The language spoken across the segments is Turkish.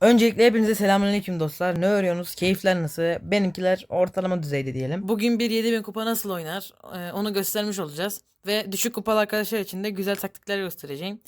Öncelikle hepinize selamünaleyküm dostlar. Ne örüyorsunuz? Keyifler nasıl? Benimkiler ortalama düzeyde diyelim. Bugün bir 7000 kupa nasıl oynar e, onu göstermiş olacağız. Ve düşük kupalı arkadaşlar için de güzel taktikler göstereceğim.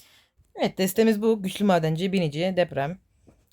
Evet destemiz bu. Güçlü madenci, binici, deprem.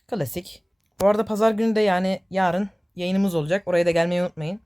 Klasik. Bu arada pazar günü de yani yarın yayınımız olacak. Oraya da gelmeyi unutmayın.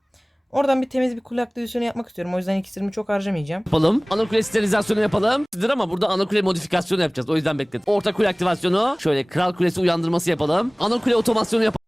Oradan bir temiz bir kule aktivasyonu yapmak istiyorum. O yüzden iksirimi çok harcamayacağım. yapalım. Ana kule sterilizasyonu yapalım. Sizdir ama burada ana kule modifikasyonu yapacağız. O yüzden bekledim. Orta kule aktivasyonu. Şöyle kral kulesi uyandırması yapalım. Ana kule otomasyonu yapalım.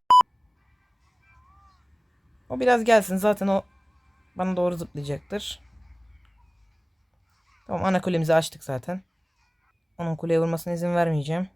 O biraz gelsin. Zaten o bana doğru zıplayacaktır. Tamam ana kulemizi açtık zaten. Onun kuleye vurmasına izin vermeyeceğim.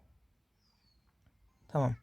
Tamam.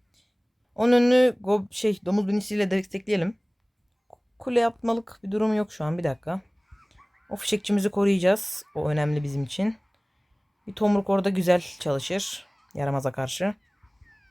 Onun önünü go şey domuz binisiyle destekleyelim. Kule yapmalık bir durum yok şu an. Bir dakika. O fişekçimizi koruyacağız. O önemli bizim için. Bir tomruk orada güzel çalışır. Yaramaza karşı.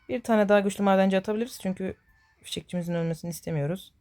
Bir tane daha güçlü madenci atabiliriz. Çünkü fişekçimizin ölmesini istemiyoruz.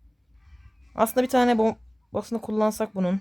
Aslında bir tane bombasını kullansak bunun.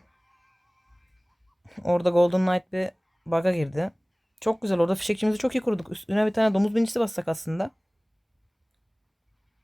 Orada Golden Knight bir bug'a girdi. Çok güzel orada fişekçimizi çok iyi kurduk. Üstüne bir tane domuz binicisi bassak aslında.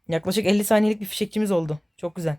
Yaklaşık 50 saniyelik bir fişekçimiz oldu. Çok güzel.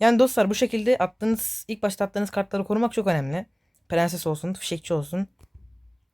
Yani dostlar bu şekilde attığınız ilk başta attığınız kartları korumak çok önemli. Prenses olsun, fişekçi olsun.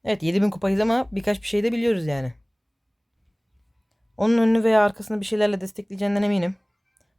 Evet 7000 kupayız ama birkaç bir şey de biliyoruz yani. Onun önünü veya arkasını bir şeylerle destekleyeceğinden eminim.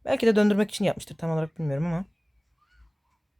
Belki de döndürmek için yapmıştır tam olarak bilmiyorum ama.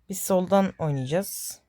Biz soldan oynayacağız.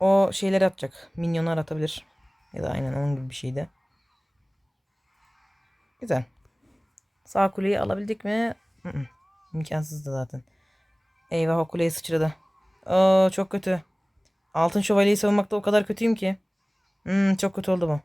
O şeyleri atacak. Minyonlar atabilir. Ya da aynen onun gibi bir şeydi. Güzel. Sağ kuleyi alabildik mi? Hı -hı. İmkansızdı zaten. Eyvah o kuleye sıçradı. Oo, çok kötü. Altın şövalyeyi savunmakta o kadar kötüyüm ki. Hmm, çok kötü oldu bu.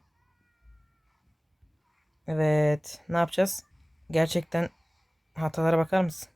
Evet. Ne yapacağız? Gerçekten hatalara bakar mısın?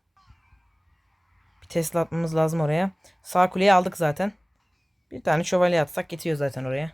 Bir Tesla atmamız lazım oraya. Sağ kuleyi aldık zaten. Bir tane şövalye atsak yetiyor zaten oraya.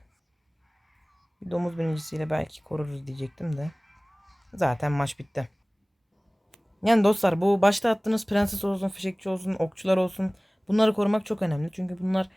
Bir domuz binicisiyle belki koruruz diyecektim de. Zaten maç bitti. Yani dostlar bu başta attığınız prenses olsun, fişekçi olsun, okçular olsun. Bunları korumak çok önemli. Çünkü bunlar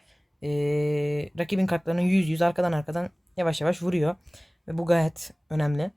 ee, rakibin kartlarının yüz yüz arkadan arkadan yavaş yavaş vuruyor. Ve bu gayet önemli.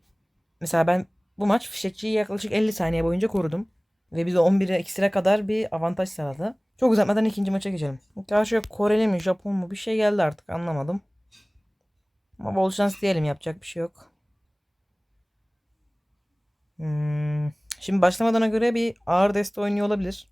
Mesela ben bu maç fişekçiyi yaklaşık 50 saniye boyunca korudum. Ve bize 11'e ekstra kadar bir avantaj sağladı. Çok uzatmadan ikinci maça geçelim. Karşıya Koreli mi Japon mu bir şey geldi artık anlamadım. Ama bol şans diyelim yapacak bir şey yok. Hmm. Şimdi başlamadana göre bir ağır deste oynuyor olabilir.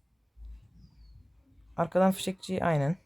Arkadan fişekçi aynen.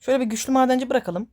Şöyle bir güçlü madenci bırakalım.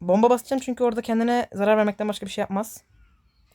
Bomba basacağım çünkü orada kendine zarar vermekten başka bir şey yapmaz.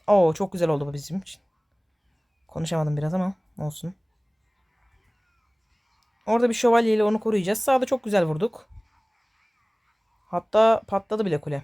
Oo çok güzel oldu bu bizim için. Konuşamadım biraz ama olsun. Orada bir şövalyeyle onu koruyacağız. Sağda çok güzel vurduk. Hatta patladı bile kule.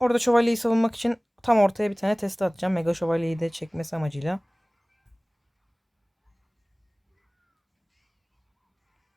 Orada şövalyeyi savunmak için tam ortaya bir tane testi atacağım. Mega şövalyeyi de çekmesi amacıyla.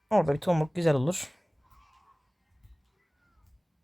Orada bir tomruk güzel olur.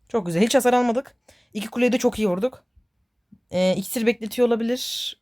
Çok güzel. Hiç hasar almadık. İki kuleyi de çok iyi vurduk. Ee, iksir bekletiyor olabilir.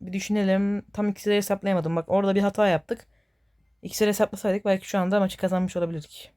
Bir düşünelim. Tam iksiri hesaplayamadım. Bak orada bir hata yaptık. İksiri hesaplasaydık belki şu anda maçı kazanmış olabilirdik.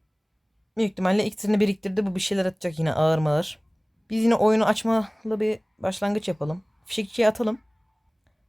Büyük ihtimalle iksirini biriktirdi. Bu bir şeyler atacak yine ağır mağır. Biz yine oyunu açmalı bir başlangıç yapalım. Fişekçiye atalım.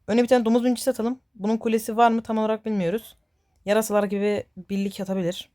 Öne bir tane domuz binicisi atalım. Bunun kulesi var mı tam olarak bilmiyoruz. Yarasalar gibi birlik atabilir.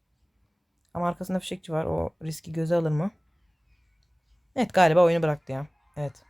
Ama arkasında fişekçi var. O riski göze alır mı? Evet galiba oyunu bıraktı ya. Evet.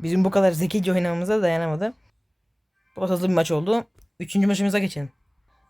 Bizim bu kadar zekice oynamamıza dayanamadı. Bu hızlı bir maç oldu. Üçüncü maçımıza geçelim.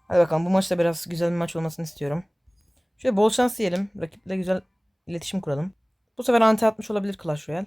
Hadi bakalım bu maçta biraz güzel bir maç olmasını istiyorum. Şöyle bol şans diyelim. Rakiple güzel iletişim kuralım. Bu sefer anti atmış olabilir Clash Royale.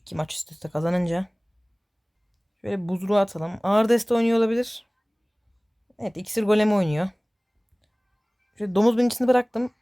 İki maç üst üste kazanınca. Şöyle buzluğu atalım. Ağır deste oynuyor olabilir. Evet iksir golemi oynuyor. Şöyle domuz binicisini bıraktım.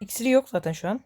İksiri yok zaten şu an.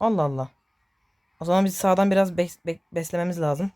Allah Allah. O zaman biz sağdan biraz bes be beslememiz lazım.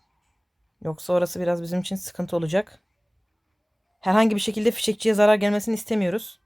Yoksa orası biraz bizim için sıkıntı olacak. Herhangi bir şekilde fişekçiye zarar gelmesini istemiyoruz.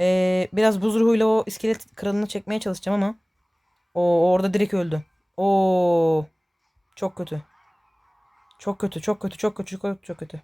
Ee, biraz buz ruhuyla o iskelet kralını çekmeye çalışacağım ama. O orada direkt öldü. Oo. Çok kötü. Çok kötü, çok kötü, çok kötü, çok kötü, çok kötü.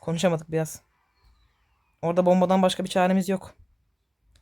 Konuşamadık biraz. Orada bombadan başka bir çaremiz yok.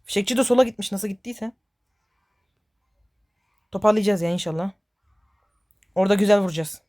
Fişekçi de sola gitmiş nasıl gittiyse. Toparlayacağız ya inşallah. Orada güzel vuracağız.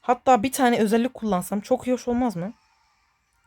Hatta bir tane özellik kullansam çok iyi hoş olmaz mı?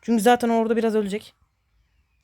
Çünkü zaten orada biraz ölecek.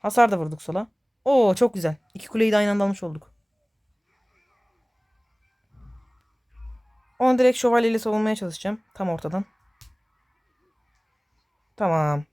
Hasar da vurduk sola. Oo çok güzel. İki kuleyi de aynı anda almış olduk. Onu direkt şövalyeyle savunmaya çalışacağım. Tam ortadan. Tamam.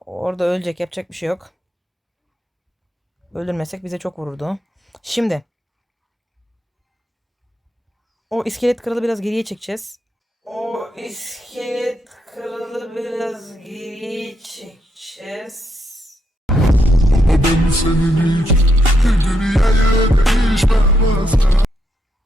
Orada ölecek. Yapacak bir şey yok. Öldürmesek bize çok vururdu. Şimdi. O iskelet kralı biraz geriye çekeceğiz. O iskelet kralı biraz geriye çekeceğiz.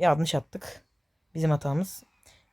Yanlış attık. Bizim hatamız.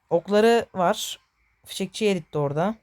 Okları var. Fişekçi eritti orada.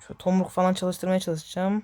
Şu tomruk falan çalıştırmaya çalışacağım.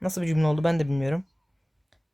Nasıl bir cümle oldu ben de bilmiyorum.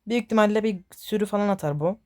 Büyük ihtimalle bir sürü falan atar bu.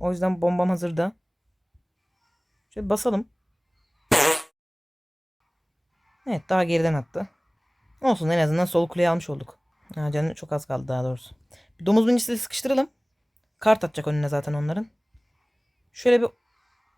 O yüzden bombam hazırda. Şöyle basalım. Evet daha geriden attı. Olsun en azından sol kuleye almış olduk. Ha, canı çok az kaldı daha doğrusu. Bir domuz binicisi sıkıştıralım. Kart atacak önüne zaten onların. Şöyle bir...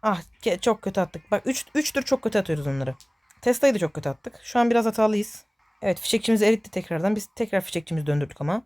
Ah çok kötü attık. Bak 3 üç tür çok kötü atıyoruz onları. Tesla'yı da çok kötü attık. Şu an biraz hatalıyız. Evet fişekçimizi eritti tekrardan. Biz tekrar fişekçimizi döndürdük ama.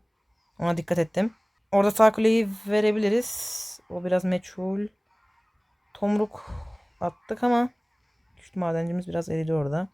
Ona dikkat ettim. Orada sağ kuleyi verebiliriz. O biraz meçhul. Tomruk attık ama. Güçlü madencimiz biraz eridi orada.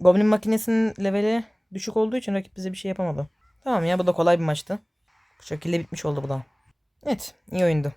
Goblin makinesinin leveli düşük olduğu için rakip bize bir şey yapamadı. Tamam ya bu da kolay bir maçtı. Bu şekilde bitmiş oldu bu da. Evet iyi oyundu.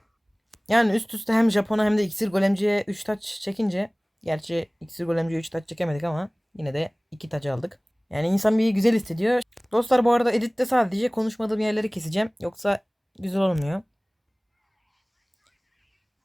Yani üst üste hem Japon'a hem de iksir golemciye 3 taç çekince gerçi iksir golemciye 3 taç çekemedik ama yine de 2 taç aldık. Yani insan bir güzel hissediyor. Dostlar bu arada editte sadece konuşmadığım yerleri keseceğim. Yoksa güzel olmuyor.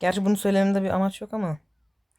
Gerçi bunu söylememde bir amaç yok ama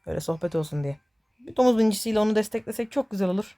öyle sohbet olsun diye. Bir domuz binicisiyle onu desteklesek çok güzel olur.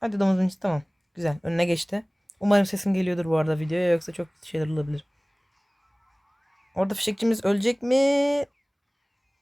Hadi domuz binicisi tamam. Güzel. Önüne geçti. Umarım sesim geliyordur bu arada videoya yoksa çok şeyler olabilir. Orada fişekçimiz ölecek mi?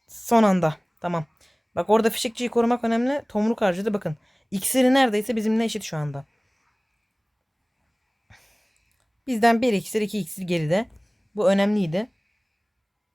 Son anda. Tamam. Bak orada fişekçiyi korumak önemli. Tomruk harcadı bakın. İksiri neredeyse bizimle eşit şu anda. Bizden bir iksir iki iksir geride. Bu önemliydi.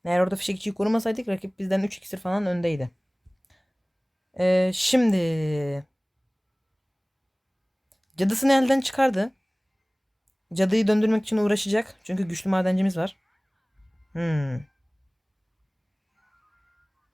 Eğer orada fişekçiyi korumasaydık rakip bizden 3 iksir falan öndeydi. Ee, şimdi cadısını elden çıkardı. Cadıyı döndürmek için uğraşacak. Çünkü güçlü madencimiz var. Hmm.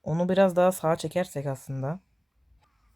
Onu biraz daha sağa çekersek aslında.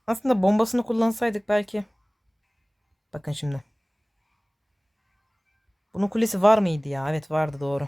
Aslında bombasını kullansaydık belki. Bakın şimdi. Bunun kulesi var mıydı ya? Evet vardı doğru.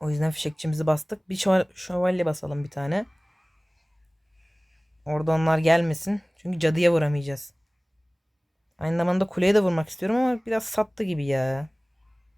O yüzden fişekçimizi bastık. Bir şöval- şövalye basalım bir tane. Orada onlar gelmesin. Çünkü cadıya vuramayacağız. Aynı zamanda kuleye de vurmak istiyorum ama biraz sattı gibi ya.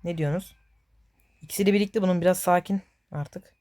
Ne diyorsunuz? İkisi de birlikte bunun biraz sakin artık.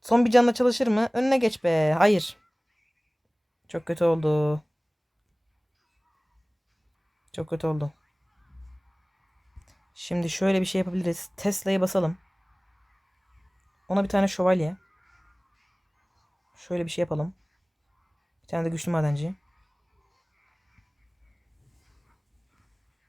Son bir canla çalışır mı? Önüne geç be. Hayır. Çok kötü oldu. Çok kötü oldu. Şimdi şöyle bir şey yapabiliriz. Tesla'ya basalım. Ona bir tane şövalye. Şöyle bir şey yapalım. Bir tane de güçlü madenci.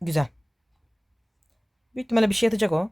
Güzel. Büyük ihtimalle bir şey atacak o.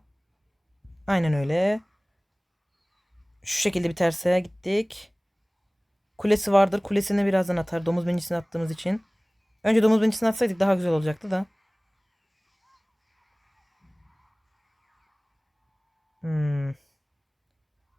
Aynen öyle. Şu şekilde biterse gittik. Kulesi vardır. Kulesini birazdan atar. Domuz bencisini attığımız için. Önce domuz bencisini atsaydık daha güzel olacaktı da. Hmm.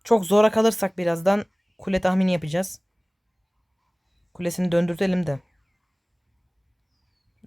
Çok zora kalırsak birazdan kule tahmini yapacağız. Kulesini döndürtelim de.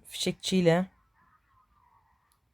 Fişekçiyle.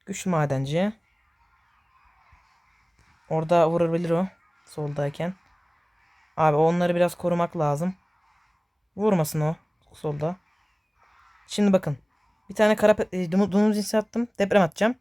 Güçlü madenci. Orada vurabilir o. Soldayken. Abi onları biraz korumak lazım. Vurmasın o. Solda. Şimdi bakın. Bir tane kara e, domuz cinsi attım. Deprem atacağım.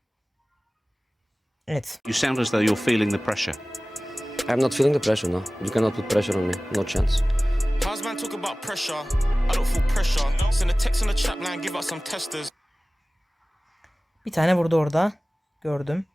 Evet. You sound as though you're feeling the pressure. I'm not feeling the pressure now. You cannot put pressure on me. No chance. How's man talk about pressure? I don't feel pressure. Send a text on the chat line, give us some testers. Bir tane vurdu orada. Gördüm.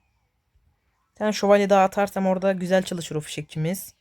Bir tane şövalye daha atarsam orada güzel çalışır o fişekçimiz.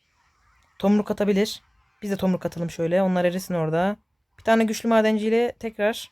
Tomruk atabilir. Biz de tomruk atalım şöyle. Onlar erisin orada. Bir tane güçlü madenciyle tekrar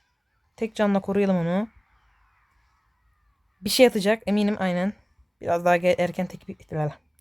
tek canla koruyalım onu. Bir şey atacak eminim aynen. Biraz daha erken tepki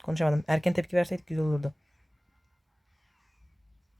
konuşamadım. Erken tepki verseydik güzel olurdu.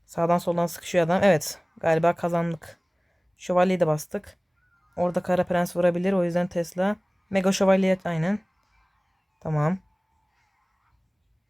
Sağdan soldan sıkışıyor adam. Evet. Galiba kazandık. Şövalyeyi de bastık. Orada Kara Prens vurabilir. O yüzden Tesla. Mega Şövalye aynen. Tamam.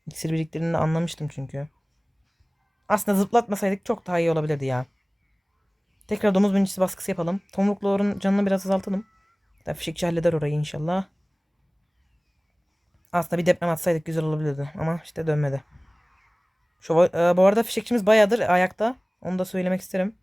İksir birliklerini anlamıştım çünkü. Aslında zıplatmasaydık çok daha iyi olabilirdi ya. Tekrar domuz binicisi baskısı yapalım. Tomruklu Orun canını biraz azaltalım. Fişekçi halleder orayı inşallah. Aslında bir deprem atsaydık güzel olabilirdi. Ama işte dönmedi. Şu, e, bu arada fişekçimiz bayağıdır ayakta. Onu da söylemek isterim.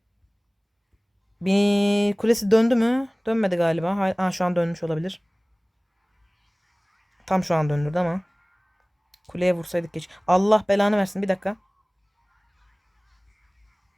Bir kulesi döndü mü? Dönmedi galiba. Ha, şu an dönmüş olabilir. Tam şu an döndürdü ama. Kuleye vursaydık geç. Allah belanı versin. Bir dakika.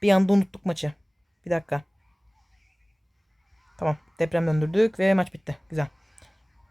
Bir anda unuttuk maçı. Bir dakika. Tamam. Deprem döndürdük ve maç bitti. Güzel.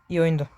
İyi oyundu.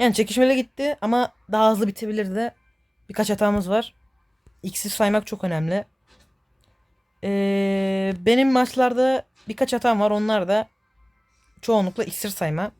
Yani çekişmeli gitti ama daha hızlı bitebilirdi. Birkaç hatamız var. İksir saymak çok önemli. Ee, benim maçlarda birkaç hatam var. Onlar da çoğunlukla iksir sayma.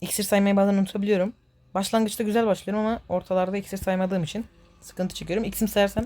İksir saymayı bazen unutabiliyorum. Başlangıçta güzel başlıyorum ama ortalarda iksir saymadığım için sıkıntı çekiyorum. İksir sayarsam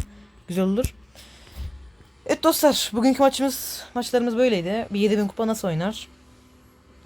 güzel olur. Evet dostlar bugünkü maçımız maçlarımız böyleydi. Bir 7000 kupa nasıl oynar?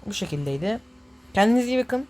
Bu şekildeydi. Kendinize iyi bakın.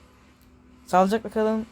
Sağlıcakla kalın.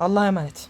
Allah'a emanet.